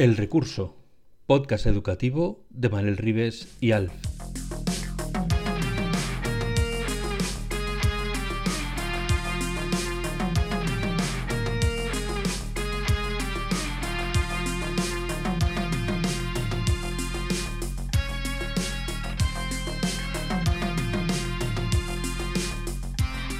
El Recurso, podcast educativo de Manel Rives y Alf.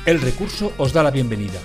El recurso os da la bienvenida.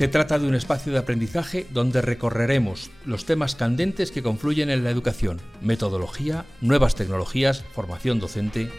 Se trata de un espacio de aprendizaje donde recorreremos los temas candentes que confluyen en la educación, metodología, nuevas tecnologías, formación docente.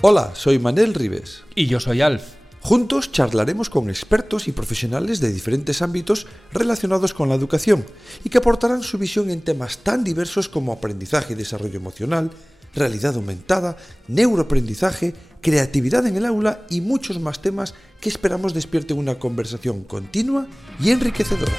Hola, soy Manel Rives. Y yo soy Alf. Juntos charlaremos con expertos y profesionales de diferentes ámbitos relacionados con la educación y que aportarán su visión en temas tan diversos como aprendizaje y desarrollo emocional, realidad aumentada, neuroaprendizaje, creatividad en el aula y muchos más temas que esperamos despierten una conversación continua y enriquecedora.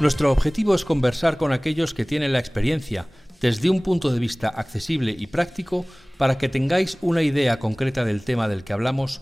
Nuestro objetivo es conversar con aquellos que tienen la experiencia desde un punto de vista accesible y práctico para que tengáis una idea concreta del tema del que hablamos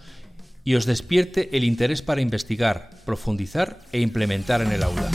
y os despierte el interés para investigar, profundizar e implementar en el aula.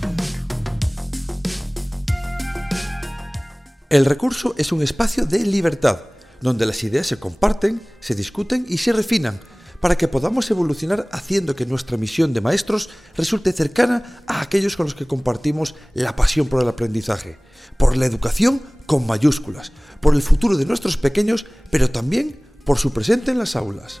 El recurso es un espacio de libertad, donde las ideas se comparten, se discuten y se refinan, para que podamos evolucionar haciendo que nuestra misión de maestros resulte cercana a aquellos con los que compartimos la pasión por el aprendizaje, por la educación con mayúsculas, por el futuro de nuestros pequeños, pero también por su presente en las aulas.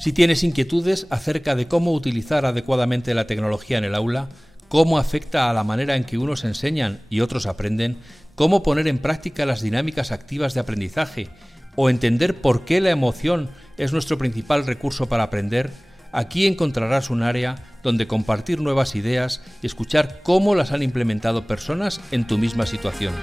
Si tienes inquietudes acerca de cómo utilizar adecuadamente la tecnología en el aula, cómo afecta a la manera en que unos enseñan y otros aprenden, cómo poner en práctica las dinámicas activas de aprendizaje o entender por qué la emoción es nuestro principal recurso para aprender, aquí encontrarás un área donde compartir nuevas ideas y escuchar cómo las han implementado personas en tu misma situación.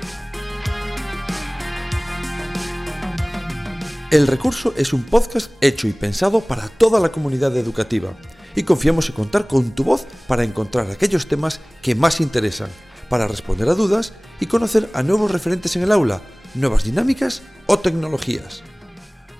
El recurso es un podcast hecho y pensado para toda la comunidad educativa y confiamos en contar con tu voz para encontrar aquellos temas que más interesan, para responder a dudas y conocer a nuevos referentes en el aula, nuevas dinámicas o tecnologías.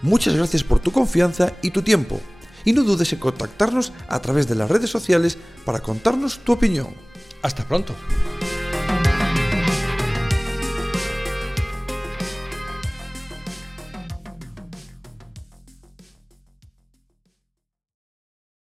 Muchas gracias por tu confianza y tu tiempo, y no dudes en contactarnos a través de las redes sociales para contarnos tu opinión. Hasta pronto.